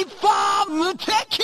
イパー無敵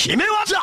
決め技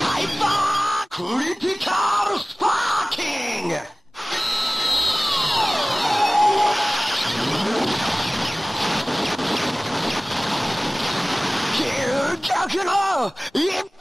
ハイパークリティカルスパーキング。究極の一